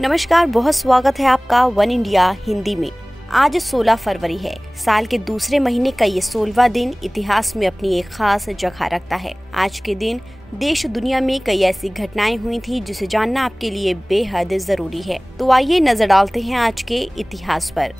नमस्कार, बहुत स्वागत है आपका वन इंडिया हिंदी में। आज 16 फरवरी है। साल के दूसरे महीने का ये सोलवा दिन इतिहास में अपनी एक खास जगह रखता है। आज के दिन देश दुनिया में कई ऐसी घटनाएँ हुई थी जिसे जानना आपके लिए बेहद ज़रूरी है। तो आइए नज़र डालते हैं आज के इतिहास पर।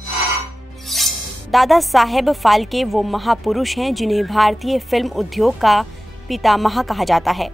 दादा साहेब फाल्के वो महापुरुष हैं जिन्हें भारतीय फ़िल्म उद्योग का पितामह कहा जाता है।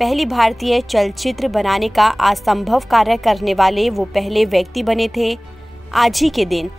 पहली भारतीय चलचित्र बनाने का असंभव कार्य करने वाले वो पहले व्यक्ति बने थे। आज ही के दिन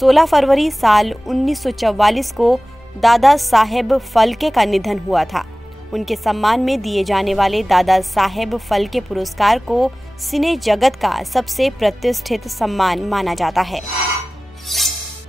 16 फरवरी साल 1944 को दादा साहेब फलके का निधन हुआ था। उनके सम्मान में दिए जाने वाले दादा साहेब फलके पुरस्कार को सिने जगत का सबसे प्रतिष्ठित सम्मान माना जाता है।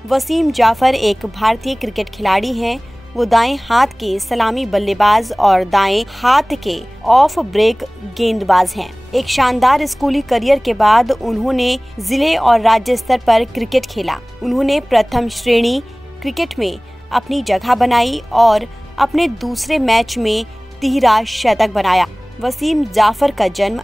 वसीम जाफ़र एक भारतीय क्रिकेट खिलाड़ी हैं। वो दाएँ हाथ के सलामी बल्लेबाज और दाएँ हाथ के ऑफ़ ब्रेक गेंदबाज हैं। एक शानदार स्कूली करियर के बाद उन्होंने ज़िले और राज्य स्तर पर क्रिकेट खेला। उन्होंने प्रथम श्रेणी क्रिकेट में अपनी जगह बनाई और अपने दूसरे मैच में तिहरा शतक बनाया। वसीम जाफ़र का जन्म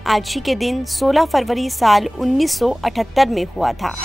आज ही के दिन 16 फरवरी साल 1978 में हुआ था।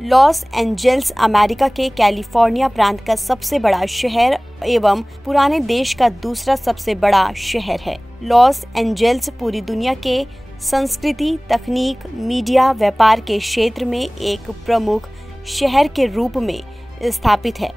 लॉस एंजल्स, अमेरिका के कैलिफ़ोर्निया प्रांत का सबसे बड़ा शहर एवं पुराने देश का दूसरा सबसे बड़ा शहर है। लॉस एंजल्स पूरी दुनिया के संस्कृति, तकनीक, मीडिया, व्यापार के क्षेत्र में एक प्रमुख शहर के रूप में स्थापित है।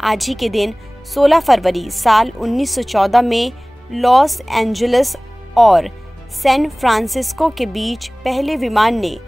आज ही के दिन 16 फरवरी साल 1914 में लॉस एंजलिस और सैन फ्रांसिस्को के बीच पहले विमान ने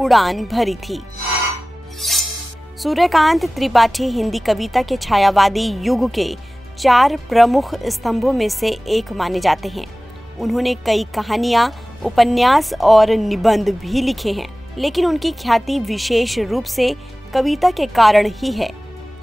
उड़ान भरी थी। सूर्यकांत त्रिपाठी हिंदी कविता के छायावादी युग के चार प्रमुख स्तंभों में से एक माने जाते हैं। उन्होंने कई कहानियाँ, उपन्यास और निबंध भी लिखे हैं, लेकिन उनकी ख्याति विशेष रूप से कविता के कारण ही है।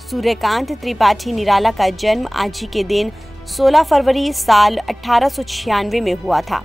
सूर्यकांत त्रिपाठी निराला का जन्म आज ही के दिन 16 फरवरी साल अठारह सौ छियानवे में हुआ था।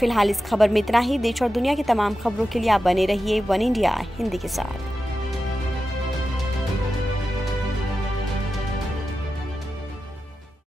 फ़िलहाल इस खबर में इतना ही। देश और दुनिया की तमाम खबरों के लिए आप बने रहिए वन इंडिया हिंदी के साथ।